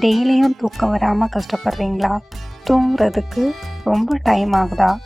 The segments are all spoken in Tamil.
டெய்லியும் தூக்கம் வராமல் கஷ்டப்படுறீங்களா? தூங்குறதுக்கு ரொம்ப டைம் ஆகுதா?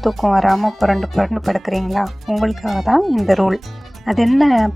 தூக்கம் வராமல் புரண்டு புரண்டு படுக்கிறீங்களா? உங்களுக்காக தான் இந்த ரூல் அது என்ன?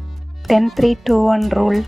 Ten three two one rule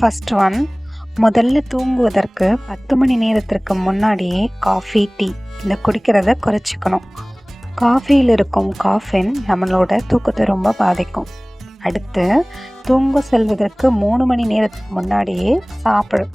first one முதல்ல தூங்குவதற்கு பத்து மணி நேரத்திற்கு முன்னாடியே காஃபி டீ இதை குடிக்கிறத குறைச்சிக்கணும். காஃபியில் இருக்கும் காஃபின் நம்மளோட தூக்கத்தை ரொம்ப பாதிக்கும். அடுத்து தூங்க செல்வதற்கு மூணு மணி நேரத்துக்கு முன்னாடியே சாப்பிட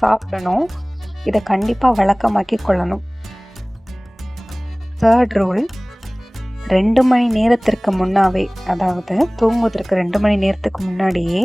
சாப்பிடணும். இதை கண்டிப்பாக வழக்கமாக்கி கொள்ளணும். தேர்ட் ரூல் ரெண்டு மணி நேரத்திற்கு முன்னாவே அதாவது தூங்குவதற்கு ரெண்டு மணி நேரத்துக்கு முன்னாடியே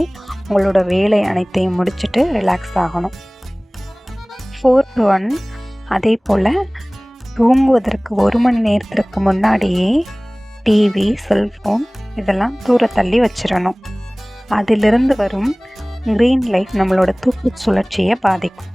உங்களோட வேலை அனைத்தையும் முடிச்சுட்டு ரிலாக்ஸ் ஆகணும். ஃபோர்த் ஒன் அதே போல் தூங்குவதற்கு ஒரு மணி நேரத்திற்கு முன்னாடியே டிவி செல்ஃபோன் இதெல்லாம் தூர தள்ளி வச்சிடணும். அதிலிருந்து வரும் க்ரீன் லைட் நம்மளோட தூக்கு சுழற்சியை பாதிக்கும்.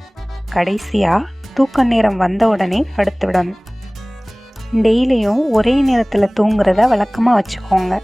கடைசியாக தூக்க நேரம் வந்த உடனே படுத்து விடணும். டெய்லியும் ஒரே நேரத்தில் தூங்குறத வழக்கமாக வச்சுக்கோங்க.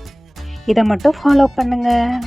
இதை மட்டும் ஃபாலோ பண்ணுங்கள்